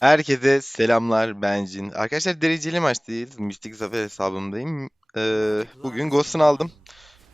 Herkese selamlar ben Jin. Arkadaşlar dereceli maçtayız. Mystic Zafer hesabımdayım. Ee, bugün Ghost'unu aldım.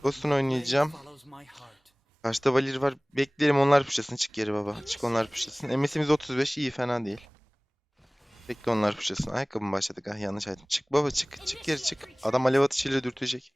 Ghost'unu oynayacağım. Karşıda Valir var. Bekleyelim onlar puşlasın. Çık geri baba. Çık onlar puşlasın. MS'imiz 35 iyi fena değil. Bekle onlar puşlasın. Ayakkabı başladık? Ah yanlış aydım. Çık baba çık. Çık geri çık. Adam alev atışıyla dürtecek.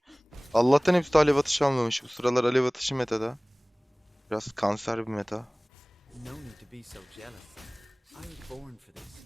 Allah'tan hepsi alev atışı almamış. Bu sıralar alev atışı metada. Biraz kanser bir meta. I was born for this.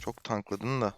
Çok tankladın da.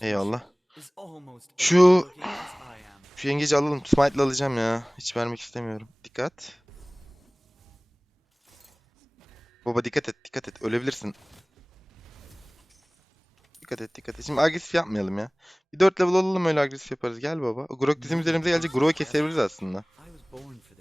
Eyvallah. Şu-. Şu yengeci alalım. Smite'la alacağım ya. Hiç vermek istemiyorum. Dikkat. Baba dikkat et, dikkat et. Ölebilirsin. Dikkat et, dikkat et. Şimdi agresif yapmayalım ya. Bir 4 level alalım öyle agresif yaparız. Gel baba. Grok bizim üzerimize gelecek. Grok'u kesebiliriz aslında.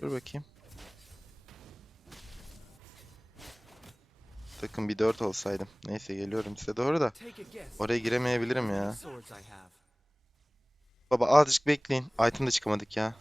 Dur bakayım. Takım bir 4 olsaydım. Neyse geliyorum size doğru da. Oraya giremeyebilirim ya. Baba azıcık bekleyin. Item da çıkamadık ya.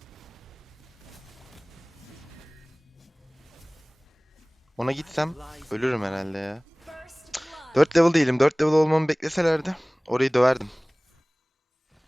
Ona gitsem ölürüm herhalde ya. First blood. 4 level değilim. 4 level olmamı bekleselerdi orayı döverdim.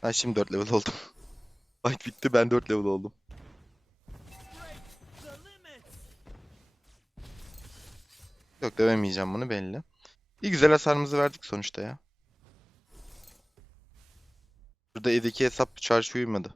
Ha şimdi 4 level oldum. Fight bitti ben 4 level oldum. Yok dövemeyeceğim bunu belli. İyi güzel hasarımızı verdik sonuçta ya. Burada evdeki hesap çarşı uyumadı.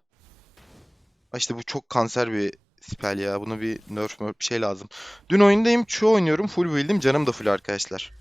İşte bu çok kanser bir spell ya. Buna bir nerf bir şey lazım. Dün oyundayım. Çoğu oynuyorum. Full build'im. Canım da full arkadaşlar.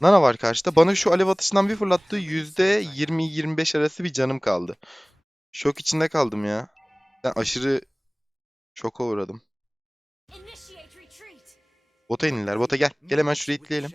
Nana var karşıda. Bana şu alev atışından bir fırlattı. %20-25 arası bir canım kaldı. Şok içinde kaldım ya. Ben aşırı şoka uğradım. Bota inirler. Bota gel. Gel hemen şuraya itleyelim.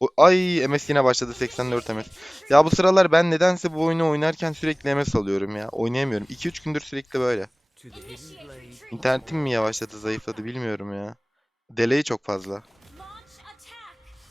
O- Ay MS yine başladı 84 MS. Ya bu sıralar ben nedense bu oyunu oynarken sürekli MS alıyorum ya. Oynayamıyorum. 2-3 gündür sürekli böyle. İnternetim mi yavaşladı, zayıfladı bilmiyorum ya. Delay çok fazla.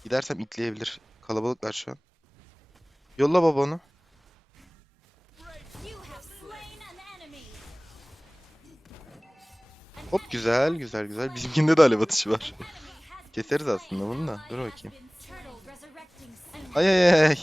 Gidersem itleyebilir. Kalabalıklar şu an. Yolla baba onu. Hop güzel güzel güzel. Bizimkinde de alev atışı var. Keseriz aslında bunu da. Dur bakayım. Ay ay ay.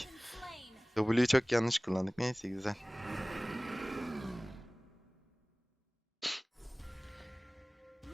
W'yu çok yanlış kullandık. Neyse güzel.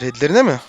Redlerine mi?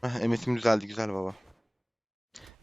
Heh, MS'im düzeldi güzel baba.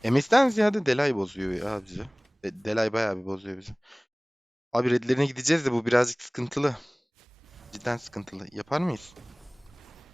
MS'den ziyade Delay bozuyor ya bizi. De- Delay bayağı bir bozuyor bizi. Abi redlerine gideceğiz de bu birazcık sıkıntılı. Cidden sıkıntılı. Yapar mıyız?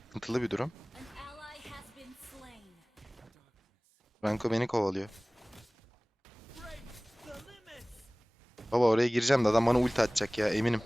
Sıkıntılı bir durum. Franco beni kovalıyor. Baba oraya gireceğim de adam bana ulti atacak ya eminim.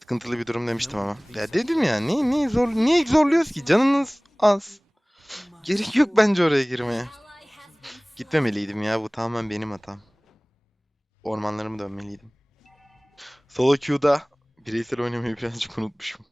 Sıkıntılı bir durum demiştim ama. Ya dedim ya niye niye zor niye zorluyoruz ki? Canınız az. Gerek yok bence oraya girmeye. Gitmemeliydim ya bu tamamen benim hatam. Ormanlarımı dönmeliydim. Solo queue'da bireysel oynamayı birazcık unutmuşum.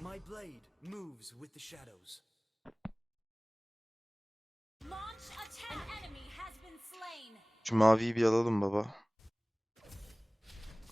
My blade moves with the shadows. Launch attack. An enemy has been slain. Şu maviyi bir alalım baba.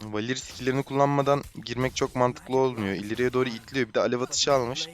Valir skill'lerini kullanmadan girmek çok mantıklı olmuyor. İleriye doğru itliyor. Bir de alev atışı almış.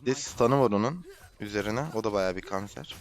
Bir de stun'ı var onun üzerine. O da bayağı bir kanser.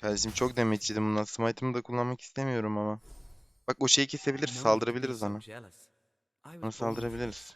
Kardeşim çok yedim bundan. Smite'ımı da kullanmak istemiyorum ama. Bak o şeyi kesebiliriz. Saldırabiliriz ona. Ona saldırabiliriz.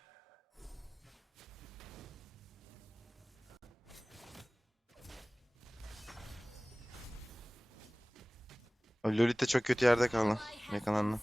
Lolita çok kötü yerde kaldı. Yakalandı.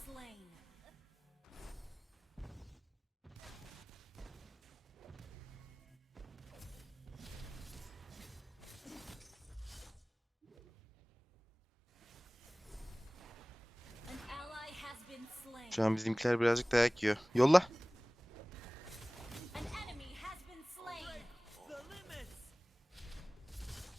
Şu an bizimkiler birazcık dayak yiyor. Yolla.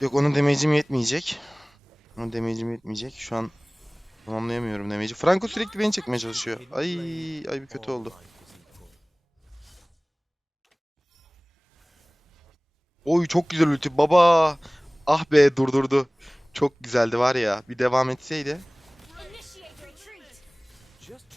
Yok onun damage'im yetmeyecek. Onun damage'im yetmeyecek. Şu an tamamlayamıyorum damage'i. Franco sürekli beni çekmeye çalışıyor. Ay ay bir kötü oldu. Oy çok güzel ulti baba. Ah be durdurdu. Çok güzeldi var ya. Bir devam etseydi.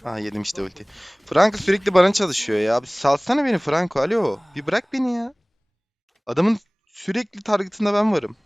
Ha yedim işte ulti. Franco sürekli bana çalışıyor ya. Bir salsana beni Franco. Alo. Bir bırak beni ya. Adamın sürekli targetında ben varım.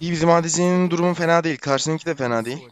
İyi bizim ADC'nin durumu fena değil. Karşınınki de fena değil.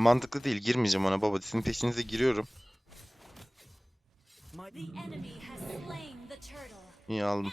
Mantıklı değil. Girmeyeceğim ona baba. Sizin peşinize giriyorum. İyi aldım.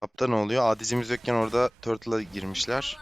Kapta ne oluyor? ADC'miz yokken orada Turtle'a girmişler.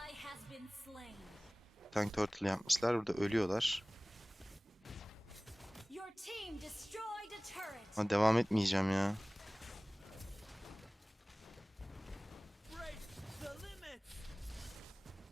Tank Turtle yapmışlar. Burada ölüyorlar. Your team destroyed a turret. Ama devam etmeyeceğim ya.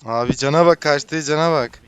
Abi cana bak. Kaçtığı cana bak.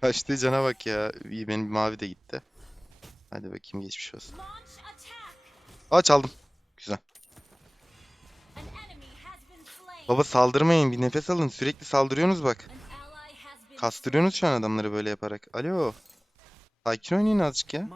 Kaçtığı cana bak ya. İyi benim mavi de gitti. Hadi bakayım geçmiş olsun. Aa çaldım. Güzel. Baba saldırmayın. Bir nefes alın. Sürekli saldırıyorsunuz bak. Kastırıyorsunuz şu an adamları böyle yaparak. Alo. Sakin oynayın azıcık ya.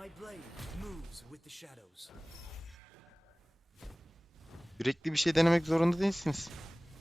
Sürekli bir şey denemek zorunda değilsiniz.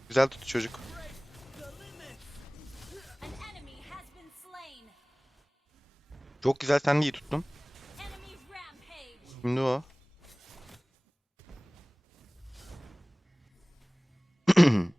Güzel tut çocuk. Çok güzel sen de iyi tuttun. Şimdi o.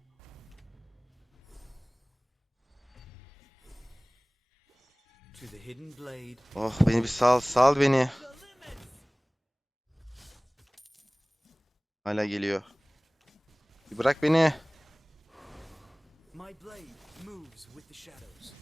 Oh beni bir sal, sal beni. Hala geliyor. Bir bırak beni. my blade moves with the shadows.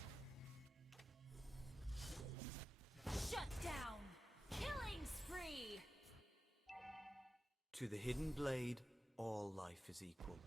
To the hidden blade, all life is equal.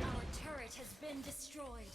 Our turret has been destroyed.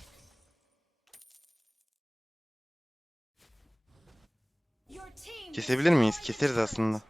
Your team Kesebilir miyiz? Keseriz aslında.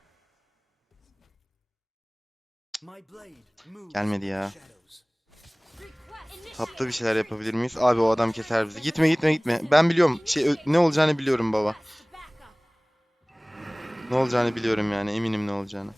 My blade moves Gelmedi ya. shadows. Request Tapta bir şeyler yapabilir miyiz? Abi o adam keser bizi. Gitme gitme gitme. Ben biliyorum. Şey ne olacağını biliyorum baba. Ne olacağını biliyorum yani. Eminim ne olacağını.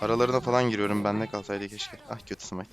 Aralarına falan giriyorum. Bende kalsaydı keşke. Ah kötü smite.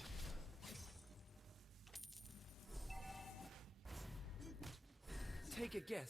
Take a guess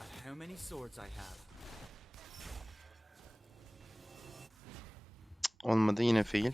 at how many swords I have. Olmadı yine fail.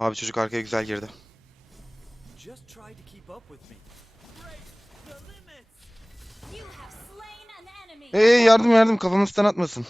Abi çocuk arkaya güzel girdi. Just try to keep up with me. Hey yardım yardım kafamı stun atmasın.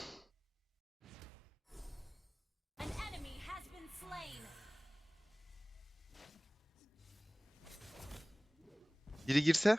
Biri girse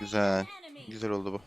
Güzel. güzel oldu bu.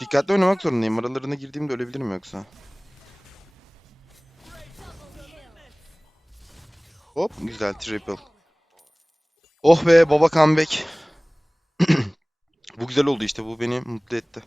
Dikkatli oynamak zorundayım. Aralarına girdiğimde ölebilirim yoksa. Hop güzel triple. Oh be baba comeback. Bu güzel oldu işte bu beni mutlu etti.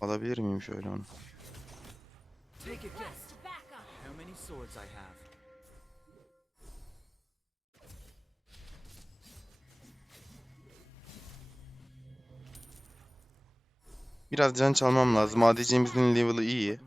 Alabilir miyim şöyle onu? Biraz can çalmam lazım. ADC'mizin level'ı iyi.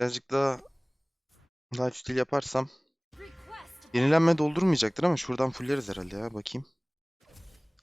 Birazcık daha daha stil yaparsam yenilenme doldurmayacaktır ama şuradan fulleriz herhalde ya bakayım.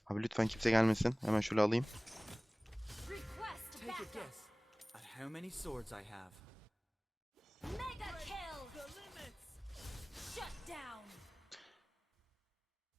Abi lütfen kimse gelmesin. Hemen şöyle alayım.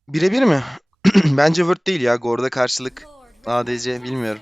Birebir mi? Bence Word değil ya. Gore'da karşılık ADC bilmiyorum.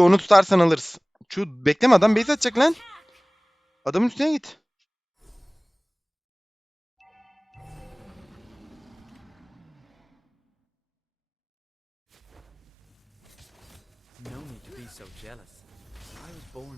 Onu tutarsan alırız. Şu bekleme adam base atacak lan. Adamın üstüne git.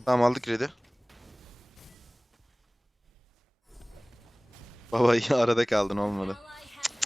Tamam aldık red'i. Baba arada kaldın olmadı.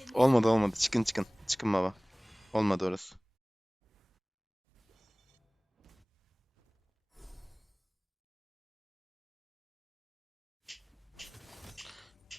Been Olmadı olmadı. Çıkın çıkın. Çıkın baba. Olmadı orası.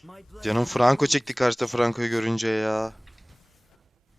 my blade. Canım Franco çekti karşıda Franco'yu görünce ya.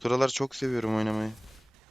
Buralar çok seviyorum oynamayı.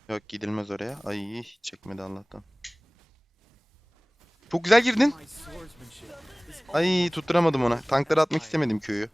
Yok gidilmez oraya. Ay çekmedi Allah'tan. Çok güzel girdin. Ay tutturamadım ona. Tankları atmak istemedim köyü.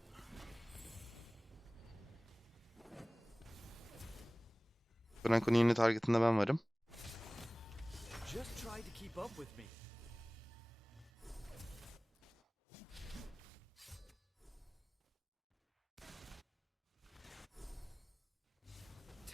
Franco'nun yeni targetında ben varım.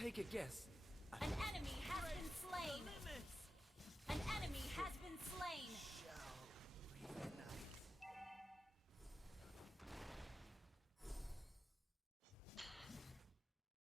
Take a guess. An enemy has been slain. An enemy has been slain.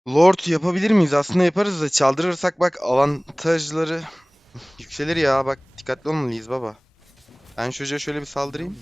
Lord yapabilir miyiz? Aslında yaparız da çaldırırsak bak avantajları yükselir ya. Bak dikkatli olmalıyız baba. Ben çocuğa şöyle bir saldırayım.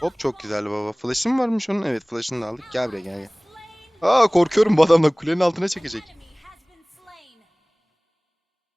Hop çok güzel baba. Flash'ın varmış onun. Evet flash'ını da aldık. Gel buraya gel gel. Aa korkuyorum bu adamla kulenin altına çekecek.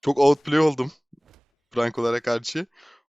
Çok outplay oldum. Franco'lara karşı.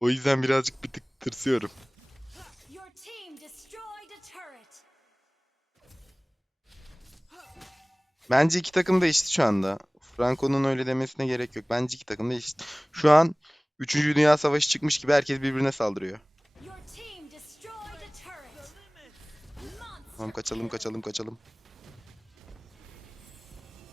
O yüzden birazcık bir tık tırsıyorum. Bence iki takım da eşit şu anda. Franco'nun öyle demesine gerek yok. Bence iki takım da eşit. Şu an 3. Dünya Savaşı çıkmış gibi herkes birbirine saldırıyor. Tamam kaçalım kaçalım kaçalım.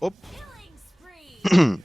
Kill.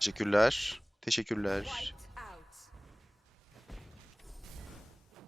Teşekkürler. Teşekkürler.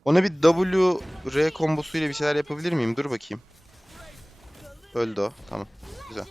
Ona bir W R kombosuyla bir şeyler yapabilir miyim? Dur bakayım. Öldü o. Tamam. Güzel.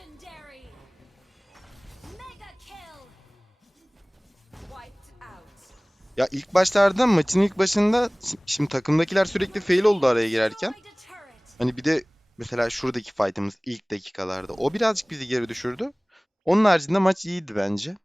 Ya ilk başlarda maçın ilk başında şi- şimdi takımdakiler sürekli fail oldu araya girerken. Hani bir de mesela şuradaki fight'ımız ilk dakikalarda. O birazcık bizi geri düşürdü. Onun haricinde maç iyiydi bence.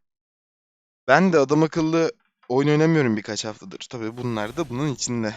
Ben de adam akıllı oyun oynamıyorum birkaç haftadır. Tabii bunlar da bunun içinde.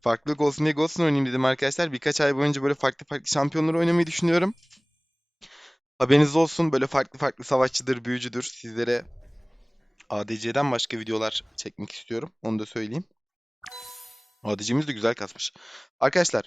Farklılık olsun diye Ghost oynayayım dedim arkadaşlar. Birkaç ay boyunca böyle farklı farklı şampiyonlar oynamayı düşünüyorum. Haberiniz olsun böyle farklı farklı savaşçıdır, büyücüdür. Sizlere ADC'den başka videolar çekmek istiyorum. Onu da söyleyeyim. ADC'miz de güzel kasmış. Arkadaşlar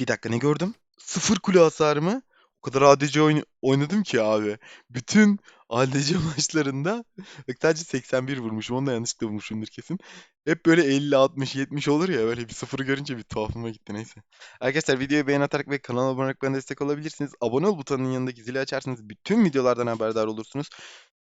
bir dakika ne gördüm? Sıfır kule hasarı mı? O kadar ADC oyn- oynadım ki abi. Bütün ADC maçlarında bak sadece 81 vurmuşum. Onu da yanlışlıkla vurmuşumdur kesin. Hep böyle 50, 60, 70 olur ya. Böyle bir sıfır görünce bir tuhafıma gitti neyse. Arkadaşlar videoyu beğen atarak ve kanala abone olarak bana destek olabilirsiniz. Abone ol butonunun yanındaki zili açarsanız bütün videolardan haberdar olursunuz.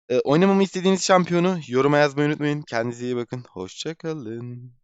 Ee, oynamamı istediğiniz şampiyonu yoruma yazmayı unutmayın. Kendinize iyi bakın. Hoşça kalın.